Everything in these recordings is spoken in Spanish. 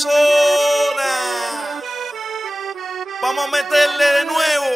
zona. Vamos a meterle de nuevo.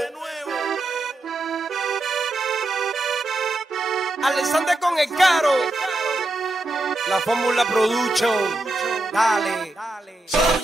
Alexander con el caro. La fórmula production. Dale. Soñé